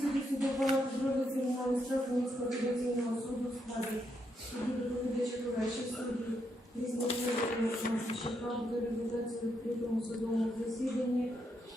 судді судова зробили кримінальну справу Хмельницького апеляційного суду в складі суду доповідача Товариші судді Різнового Масищака до результатів у відкритому судовому засіданні.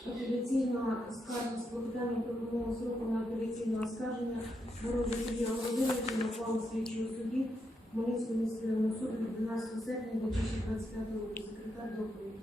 Апеляційна скарга з клопотанням про вимогу сроку на апеляційне оскарження Ворожа Сергія Володимировича на ухвалу слідчого судді Хмельницького міськрайонного суду 12 серпня 2025 року. Секретар доповідь.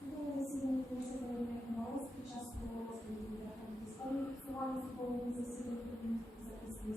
Судове засідання комісії під час розгляду буде законодавства.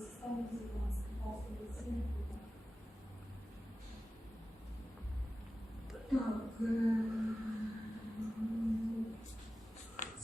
Так. е,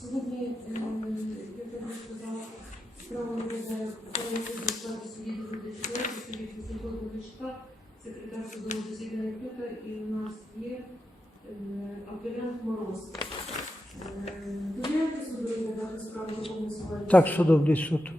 Сьогодні, е, як я вже сказала, справа до складу судді Десятки, судді Фізикова Полішка, секретар судового засідання Клюка, і у нас є е, апелянт Мороз. Е, Довіряєте суду справу? Так, шановний суд.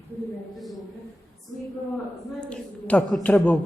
Так, от треба. У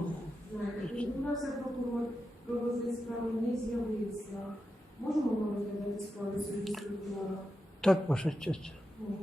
як прокурор про розгляд справи не з'явився. Можемо ми розглядати справи судді прокурора? Так, ваша честь.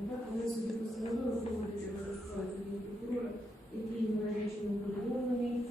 Так? Але судді постановили проводити розгляд справи судді прокурора, який наречений повідомлений,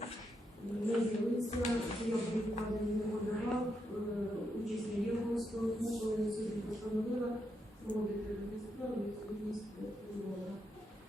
не з'явився, заяву викладений не подавав, участь не є обов'язково, тому коли судді постановила проводити розгляд справи відповідність прокурора.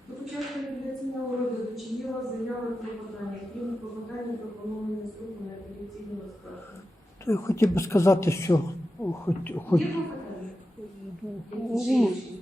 До початку апеляційного розгляду чи є у вас заяви про подання, крім клопотання пропонованої строку на апеляційне оскарження? То я хотів би сказати, що хоч, хоч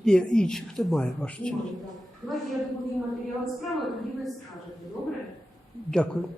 Є інших немає, ваша честь. Давайте я доповім матеріали справи, а тоді ви скажете, добре? Дякую.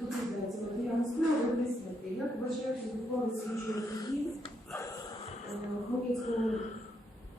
Доповідається матеріали справи, ви присядьте. Як вважаєте ухвали слідчого судді е, Хмельницького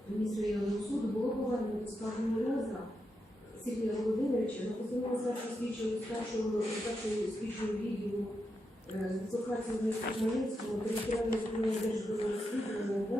міськрайонного суду було повернено до Сергія Володимировича на постанову старшого слідчого старшого старшого слідчого відділу е, з міста Хмельницького територіального управління державного розслідування до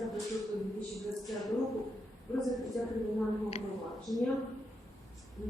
30.06.2025 року про закриття кримінального провадження.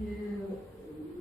Е,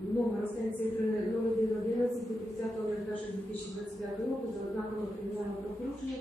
Номер останньої 0111 від 30.01.2025 року за ознаками кримінального правопорушення,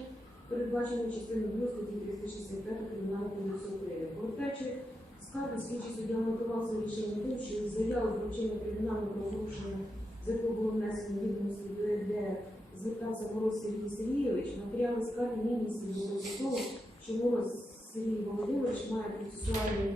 передбачено частиною 2 статті 365 Кримінального кодексу України. Повертаючи скарги, слідчий суддя мотивував своє рішення тим, що заяву про вчинення кримінального правопорушення, за яке було внесено відомості до ЄРДР, звертався Мороз Сергій Сергійович, матеріали скарги не містять того, Мороз Сергій Володимирович має процесуальний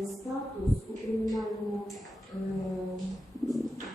е, статус у кримінальному е,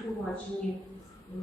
провадженні е,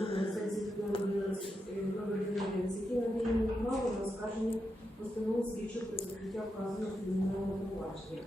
номер 70 номер 11, е, номер 11, який надає право на оскарження постанови слідчого про закриття вказаного кримінального провадження.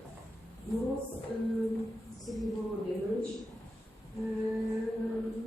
Мороз е, Сергій Володимирович е,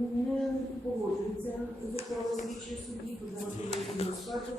не погоджується з ухвалою слідчої судді, подавати відповідну скаргу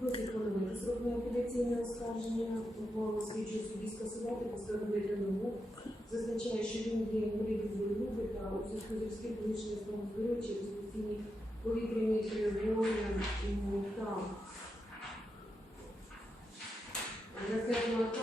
Просить поновити срок на апеляційне оскарження, ухвалу слідчої судді скасувати, постановити нову. Зазначає, що він є інвалідом групи та у зв'язку з різким здоров'я через постійні повітряні та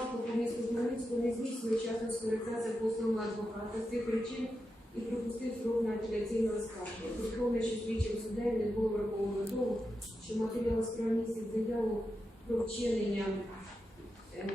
атаку по Хмельницького не зміг своєчасно скористатися послугами адвоката з цих причин і пропустив срок на апеляційне оскарження. Враховує, що слідчим суддею не було враховано того, що матеріал справи містить заяву про вчинення е,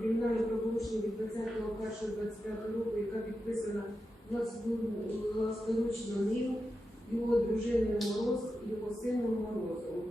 кримінального правопорушення від 20.01.25 року, яка підписана власноручно ним, його дружиною Мороз, його сином Морозом.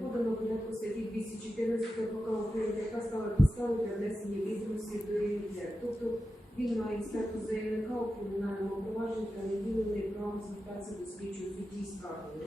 Подано порядку статті 214 КПК України, яка стала підставою для внесення відомості до ЄРДР. Тобто він має статус заявника у кримінальному провадженні та не ділений правом звертатися до слідчого судді скаргою.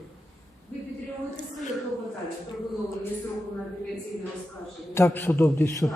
Ви підтримуєте своє клопотання про поновлення строку на апеляційне оскарження? Так, шановний суд.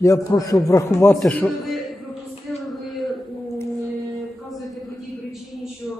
Я прошу врахувати, що ви, пропустили ви, м, вказуєте по тій причині, що е,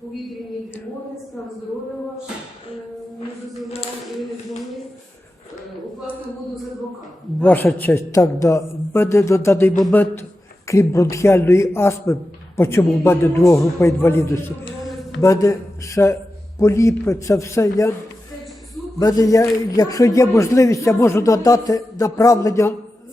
повітряні тривоги, стан здоров'я ваш е, не дозволяв, і не змогли е, ваша честь, так, да. В мене на даний момент, крім бронхіальної астми, по чому в мене друга група інвалідності, в мене ще поліпи, це все. Я, мене я, якщо є можливість, я можу надати направлення.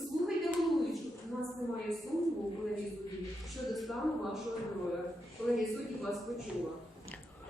Слухайте головуючу, у нас немає сумніву, колеги судді, щодо стану вашого здоров'я. Колеги судді вас почула.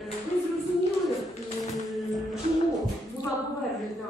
Е, Ви зрозуміли, чому була повернута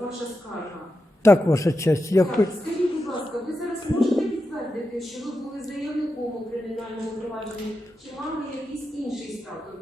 е, ваша скарга? Так, ваша честь. Я хоч... Скажіть, будь ласка, ви зараз можете підтвердити, що ви були заявником у кримінальному провадженні, чи мали якийсь інший статус?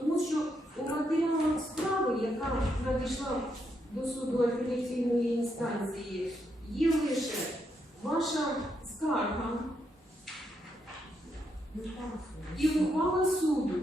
Тому що у матеріалах справи, яка надійшла до суду апеляційної інстанції, є лише ваша скарга і ухвала суду.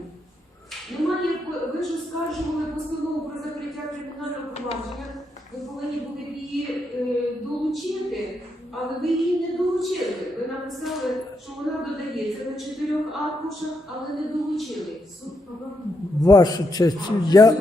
Немає, ви ж оскаржували постанову про закриття кримінального провадження. Ви повинні були б її е, долучити, але ви її не долучили. Ви написали, що вона додається на чотирьох аркушах, але не долучили. Суд повернув. Ваша честь. Я...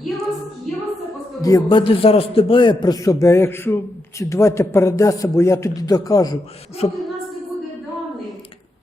Є у вас, є у вас ця постанова? Ні, в мене зараз немає при собі, а якщо чи давайте перенесемо, я тоді докажу. Щоб... Поки в нас не буде даних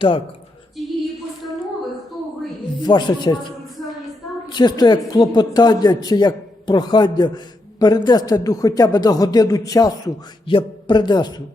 Так, тієї постанови, хто ви, Ваша честь. чисто як клопотання чи як прохання, перенести ну, хоча б на годину часу, я принесу.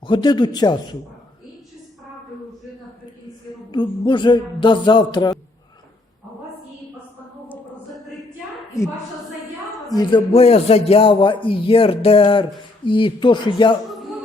Годину часу. Інші справи вже наприкінці року. Ну, може, на завтра. А у вас є постанова про закриття, І- і, ваша заява. І моя заява, і ЄРДР, і то, що я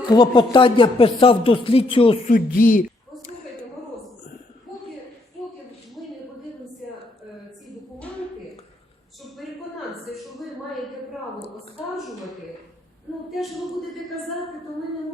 клопотання писав до слідчого судді. Послухайте, Мороз, поки, поки ми не подивимося е, ці документи, щоб переконатися, що ви маєте право оскаржувати, ну те, що ви будете казати, то ми не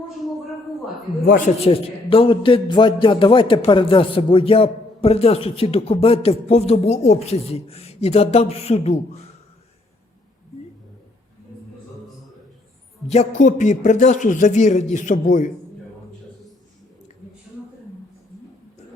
Ви Ваша честь, на один-два дня давайте перенесемо. Я принесу ці документи в повному обсязі і надам суду. Я копії принесу завірені собою.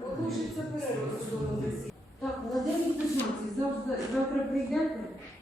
Оголошується перерва судового засідання. Так, на 9.15, завтра, завтра прийдете?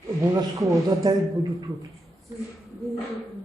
Обов'язково на день буду тут. Це 9.15.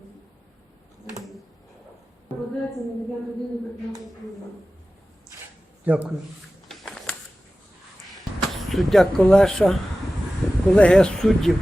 Подається на 9 годину 15 хвилин. Дякую. Суддя Колеша, колегія суддів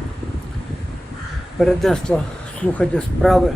перенесла слухання справи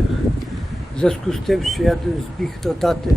в зв'язку з тим, що я не зміг надати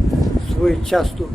своєчасно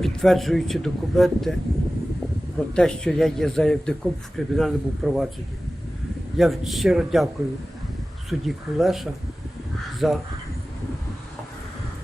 підтверджуючи документи про те, що я є заявником в кримінальному провадженні. Я щиро дякую судді Кулеша за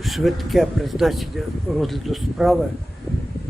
швидке призначення розгляду справи,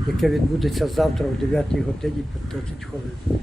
яке відбудеться завтра о 9 годині 15 хвилин.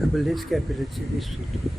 Хмельницький апеляційний суд.